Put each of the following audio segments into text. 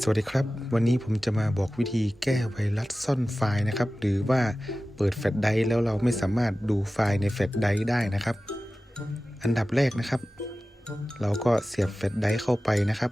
สวัสดีครับ วันนี้ผมจะมาบอกวิธีแก้ไวรัสซ่อนไฟล์นะครับ หรือว่าเปิดแฟลชไดร์แล้วเราไม่สามารถดูไฟล์ในแฟลชไดร์ได้นะครับ อันดับแรกนะครับ เราก็เสียบแฟลชไดร์เข้าไปนะครับ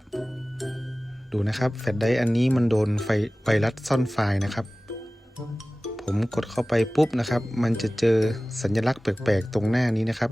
ดูนะครับแฟลชไดร์อันนี้มันโดนไฟไวรัสซ่อนไฟล์นะครับ ผมกดเข้าไปปุ๊บนะครับ มันจะเจอสัญลักษณ์แปลกๆตรงหน้านี้นะครับ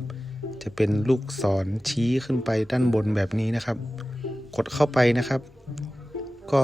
จะเป็นลูกศรชี้ขึ้นไปด้านบนแบบนี้นะครับ กดเข้าไปนะครับ ก็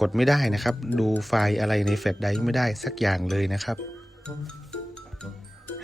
กดไม่ได้นะครับ ดูไฟล์อะไรในแฟลชไดร์ไม่ได้สักอย่างเลยนะครับ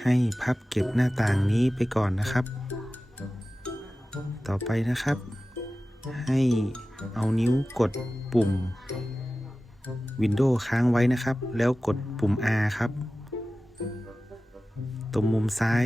ให้พับเก็บหน้าต่างนี้ไปก่อนนะครับ ต่อไปนะครับ ให้เอานิ้วกดปุ่ม Windows ค้างไว้นะครับ แล้วกดปุ่ม R ครับ ตรงมุมซ้าย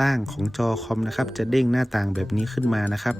ล่างของจอคอมนะครับ จะเด้งหน้าต่างแบบนี้ขึ้นมานะครับ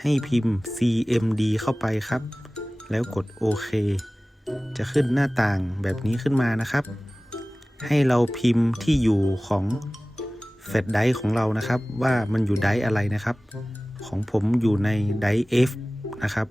ให้พิมพ์ cmd เข้าไปครับ แล้วกดโอเค จะขึ้นหน้าต่างแบบนี้ขึ้นมานะครับ ให้เราพิมพ์ที่อยู่ของแฟลชไดของเรานะครับ ว่ามันอยู่ไดอะไรนะครับ ของผมอยู่ในไดรฟ์ F นะครับ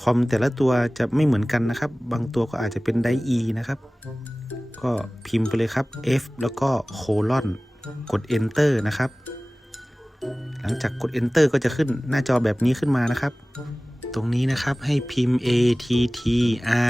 คอมแต่ละตัวจะไม่เหมือนกันนะครับ บางตัวก็อาจจะเป็นไดรฟ์ E นะครับ ก็พิมพ์ไปเลยครับ F แล้วก็โคลอนกด Enter นะครับ หลังจากกด Enter ก็จะขึ้นหน้าจอแบบนี้ขึ้นมานะครับ ตรงนี้นะครับให้พิมพ์ A T T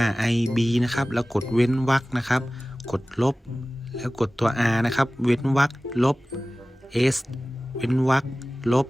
R I B นะครับแล้วกดเว้นวรรคนะครับ กดลบ แล้วกดตัว R นะครับ เว้นวรรคลบ S เว้นวรรคลบ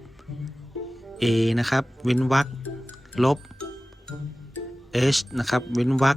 A นะครับ เว้นวรรคลบ H นะครับ เว้นวรรค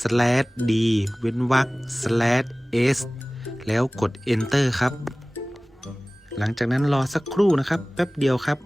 slash D เว้นวรรค slash S แล้วกด Enter ครับ หลังจากนั้นรอสักครู่นะครับ แป๊บเดียวครับ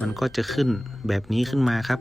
มันก็จะขึ้นแบบนี้ขึ้นมาครับ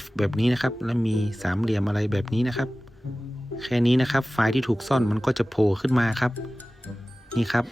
F แบบนี้นะครับ แล้วมีสามเหลี่ยมอะไรแบบนี้นะครับ แค่นี้นะครับ ไฟล์ที่ถูกซ่อนมันก็จะโผล่ขึ้นมาครับ นี่ครับ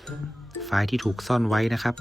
ไฟล์ที่ถูกซ่อนไว้นะครับ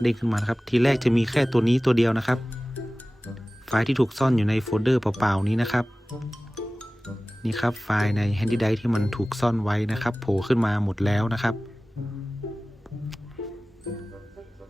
เด้งขึ้นมานครับ ทีแรกจะมีแค่ตัวนี้ตัวเดียวนะครับ ไฟล์ที่ถูกซ่อนอยู่ในโฟลเดอร์เปล่าๆนี้นะครับ นี่ครับไฟล์ใน Handy Drive ที่มันถูกซ่อนไว้นะครับ โผล่ขึ้นมาหมดแล้วนะครับ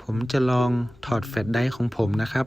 ผมจะลองถอดแฟลชไดร์ของผมนะครับ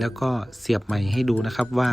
แล้วก็เสียบใหม่ให้ดูนะครับว่า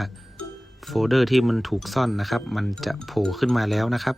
โฟลเดอร์ที่มันถูกซ่อนนะครับ มันจะโผล่ขึ้นมาแล้วนะครับ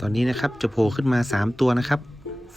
ตอนนี้นะครับจะโผล่ขึ้นมา 3 ตัวนะครับ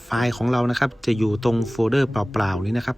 ไฟล์ของเรานะครับจะอยู่ตรงโฟลเดอร์เปล่าๆนี้นะครับ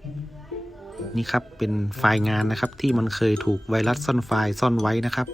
นี่ครับเป็นไฟล์งานนะครับที่มันเคยถูกไวรัสซ่อนไฟล์ซ่อนไว้นะครับ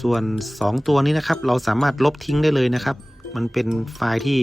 ส่วน 2 ตัวนี้นะครับ เราสามารถลบทิ้งได้เลยนะครับ มันเป็นไฟล์ที่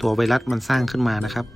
ตัวไวรัสมันสร้างขึ้นมานะครับ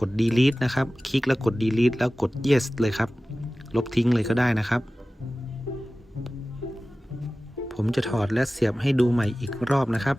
กด delete นะครับ คลิกแล้วกด delete แล้วกด yes เลยครับ ลบทิ้งเลยก็ได้นะครับ ผมจะถอดและเสียบให้ดูใหม่อีกรอบนะครับ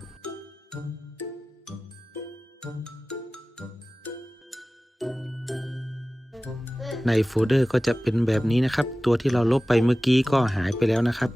ในโฟลเดอร์ก็จะเป็นแบบนี้นะครับ ตัวที่เราลบไปเมื่อกี้ก็หายไปแล้วนะครับ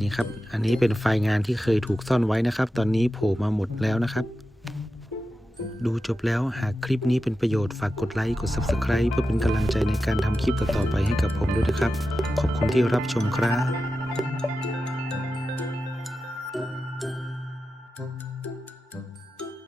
นี่ครับ อันนี้เป็นไฟล์งานที่เคยถูกซ่อนไว้นะครับ ตอนนี้โผล่มาหมดแล้วนะครับ ดูจบแล้วหากคลิปนี้เป็นประโยชน์ฝากกดไลค์กด Subscribe เพื่อเป็นกำลังใจในการทำคลิปต่อๆไปให้กับผมด้วยนะครับ ขอบคุณที่รับชมครับ